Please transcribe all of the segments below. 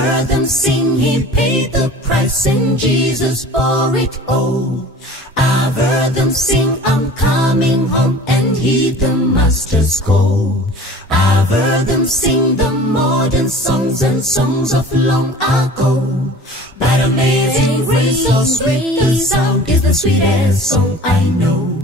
heard them sing, he paid the price and Jesus bore it all. I've heard them sing, I'm coming home and heed the master's call. I've heard them sing the modern songs and songs of long ago. But amazing grace, so sweet the sound is the sweetest song I know.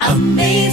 Amazing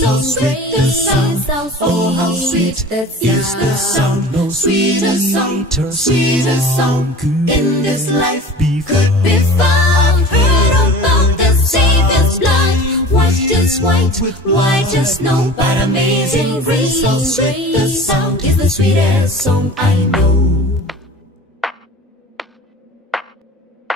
so sweet the sound. Oh, how sweet that is the sound. No sweeter song, sweeter song in this life be could be found. Heard about the Savior's blood. Washed as white, white as snow. But amazing grace, so sweet the sound is the sweetest song I know.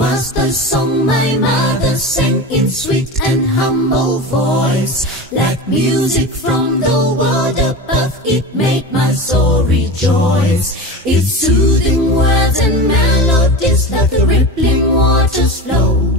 Was the song my mother sang in sweet and humble voice. Like music from the world above, it made my soul rejoice. Its soothing words and melodies like the rippling waters flow.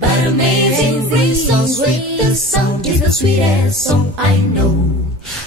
But amazing grace, so sweet the sound is the sweetest song I know.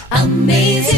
Amazing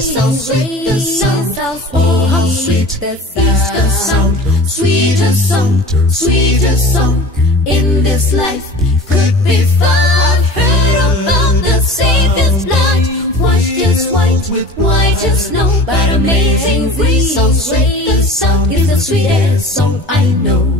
so sweet the sound. Oh, how sweet the sound. Sweeter song, sweeter song in this life could be found. Heard about the Savior's blood. Washed as white, white as snow. But amazing grace, so sweet the sound is the sweetest song I know.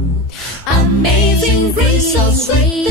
Amazing grace, so sweet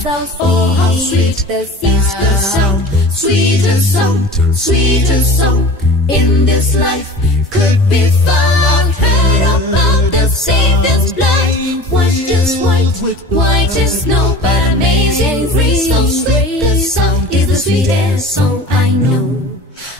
sound. Oh, how sweet the sound. Sweeter song, sweeter song in this life could be found. Heard about the Savior's blood. Washed as white, white as snow. But amazing grace, so sweet the sound is the sweetest song I know.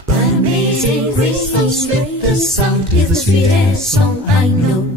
But amazing grace, so sweet the sound is the sweetest song I know.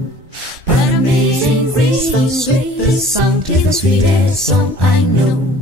But amazing sweet the sound is the sweetest song I know.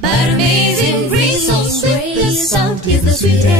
But amazing grace, so sweet the sound is the sweetest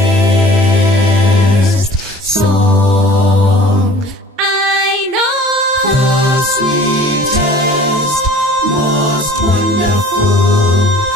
song I know. The sweetest, most wonderful.